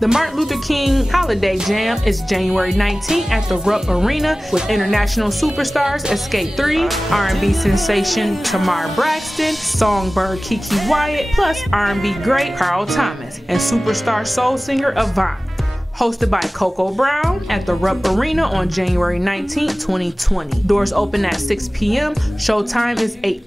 The Martin Luther King Holiday Jam is January 19th at the Rupp Arena with international superstars Xscape 3, R&B sensation Tamar Braxton, songbird Keke Wyatt, plus R&B great Carl Thomas, and superstar soul singer Avant. Hosted by Coco Brown at the Rupp Arena on January 19, 2020. Doors open at 6 p.m. Showtime is 8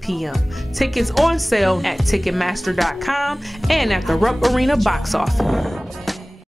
p.m. Tickets on sale at Ticketmaster.com and at the Rupp Arena box office.